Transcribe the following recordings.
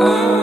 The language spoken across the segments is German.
Oh.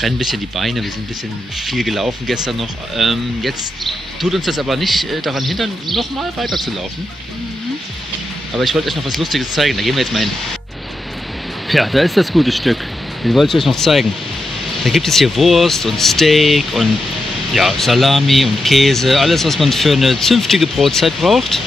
Trennen ein bisschen die Beine, wir sind ein bisschen viel gelaufen gestern noch. Ähm, jetzt tut uns das aber nicht äh, daran hindern, nochmal weiter zu laufen. Mhm. Aber ich wollte euch noch was Lustiges zeigen, da gehen wir jetzt mal hin. Ja, da ist das gute Stück. Den wollte ich euch noch zeigen. Da gibt es hier Wurst und Steak und ja, Salami und Käse, alles was man für eine zünftige Brotzeit braucht,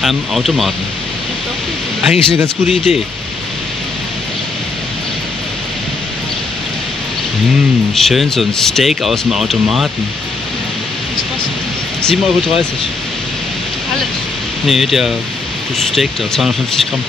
am Automaten. Eigentlich eine ganz gute Idee. Mmh, schön so ein Steak aus dem Automaten. Was kostet das? 7,30 Euro. Alles? Nee, der das Steak da, 250 Gramm.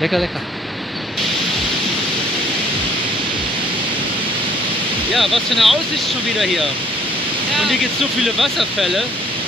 Lecker, lecker. Ja, was für eine Aussicht schon wieder hier. Ja. Und hier gibt es so viele Wasserfälle.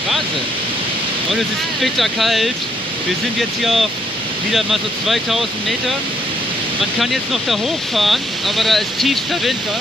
Wahnsinn. Und es ist bitterkalt. Wir sind jetzt hier auf wieder mal so 2000 Meter. Man kann jetzt noch da hochfahren, aber da ist tiefster Winter.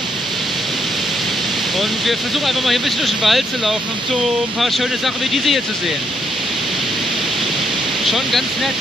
Und wir versuchen einfach mal hier ein bisschen durch den Wald zu laufen, um so ein paar schöne Sachen wie diese hier zu sehen. Schon ganz nett.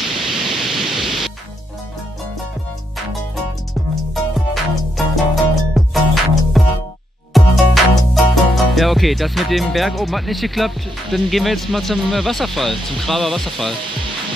Ja, okay, das mit dem Berg oben hat nicht geklappt. Dann gehen wir jetzt mal zum Wasserfall, zum Kraber Wasserfall.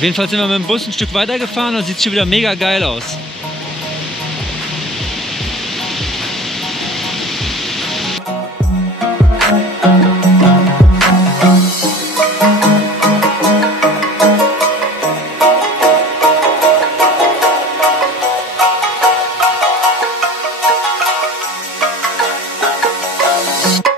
Auf jeden Fall sind wir mit dem Bus ein Stück weiter gefahren und sieht schon wieder mega geil aus.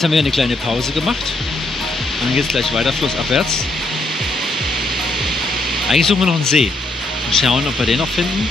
Jetzt haben wir eine kleine Pause gemacht. Dann geht es gleich weiter flussabwärts. Eigentlich suchen wir noch einen See und schauen, ob wir den noch finden.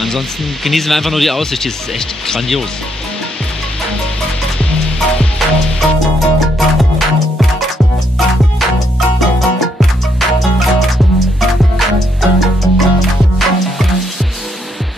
Ansonsten genießen wir einfach nur die Aussicht. Die ist echt grandios.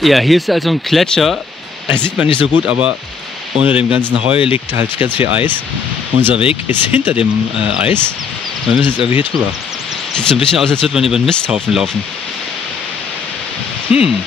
Ja, hier ist also ein Gletscher. Er sieht man nicht so gut, aber unter dem ganzen Heu liegt halt ganz viel Eis. Unser Weg ist hinter dem äh, Eis. Wir müssen jetzt irgendwie hier drüber. Sieht so ein bisschen aus, als würde man über einen Misthaufen laufen. Hm.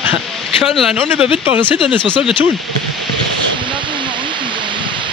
Colonel, ein unüberwindbares Hindernis. Was sollen wir tun?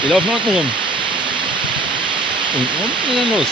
Wir laufen unten rum. Unten und dann los.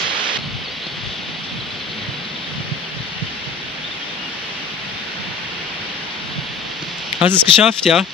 Hast du es geschafft, ja?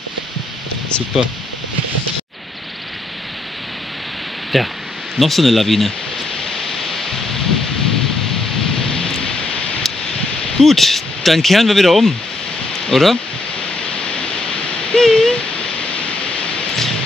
Super. Ja, noch so eine Lawine. Gut, dann kehren wir wieder um, oder?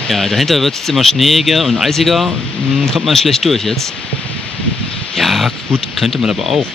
Ja, dahinter wird es immer schneeiger und eisiger. Hm, kommt man schlecht durch jetzt. Ja, gut, könnte man aber auch.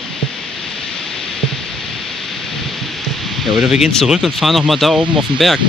Ja, oder wir gehen zurück und fahren noch mal da oben auf den Berg.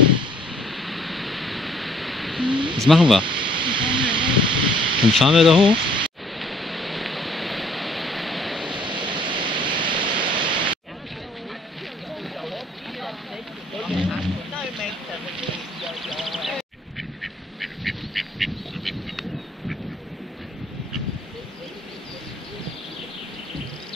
Was machen wir? Dann fahren wir da hoch.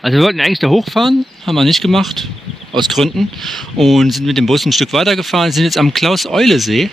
Also wir wollten eigentlich da hochfahren, haben wir nicht gemacht, aus Gründen. Und sind mit dem Bus ein Stück weiter gefahren, sind jetzt am Klaus-Eule-See.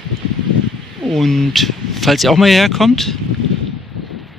Und falls ihr auch mal hierher kommt,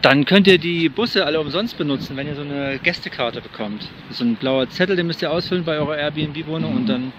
dann könnt ihr die Busse alle umsonst benutzen, wenn ihr so eine Gästekarte bekommt. So ein blauer Zettel, den müsst ihr ausfüllen bei eurer Airbnb-Wohnung und dann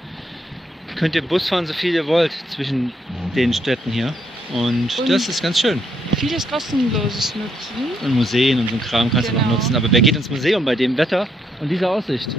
könnt ihr Bus fahren, so viel ihr wollt zwischen den Städten hier. Und, und das ist ganz schön. Vieles kostenloses nutzen. Und Museen und so ein Kram kannst genau. du noch genau. nutzen. Aber wer geht ins Museum bei dem Wetter und dieser Aussicht?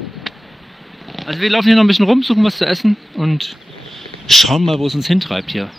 Also wir laufen hier noch ein bisschen rum, suchen was zu essen und schauen mal, wo es uns hintreibt hier.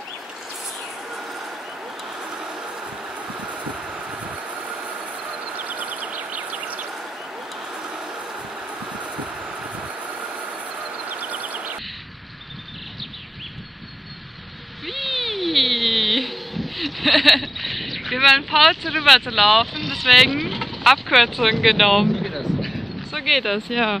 Wir waren faul rüber zu laufen, deswegen Abkürzung genommen. So geht das. So geht das, ja.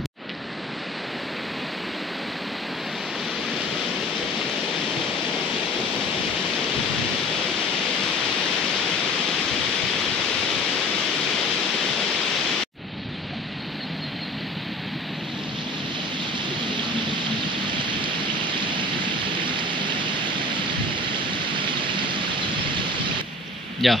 Ja,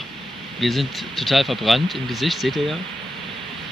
wir sind total verbrannt im Gesicht, seht ihr ja.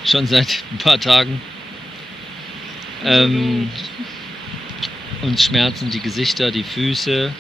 Schon seit ein paar Tagen. Ähm, uns schmerzen die Gesichter, die Füße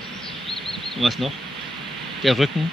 und was noch? Der Rücken.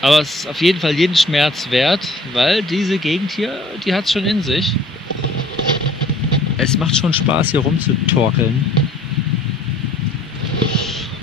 Aber es ist auf jeden Fall jeden Schmerz wert, weil diese Gegend hier, die hat es schon in sich. Es macht schon Spaß, hier rumzutorkeln.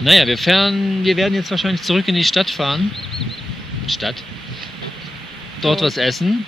Naja, wir, fahren, wir werden jetzt wahrscheinlich zurück in die Stadt fahren. Stadt. Dort was essen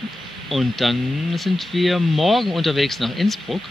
und dann sind wir morgen unterwegs nach Innsbruck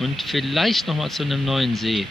und vielleicht noch mal zu einem neuen See.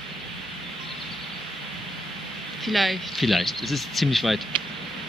Vielleicht. Vielleicht. Es ist ziemlich weit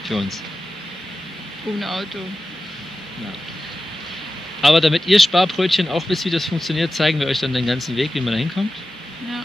für uns. Ohne Auto. Ja. Aber damit ihr Sparbrötchen auch wisst, wie das funktioniert, zeigen wir euch dann den ganzen Weg, wie man da hinkommt. Ja.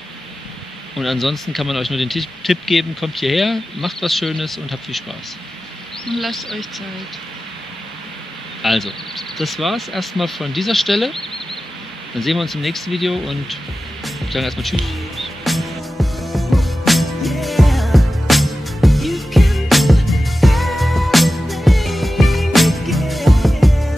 Und ansonsten kann man euch nur den Tipp geben, kommt hierher, macht was Schönes und habt viel Spaß. Und lasst euch Zeit. Also, das war's erstmal von dieser Stelle. Dann sehen wir uns im nächsten Video und sagen erstmal Tschüss.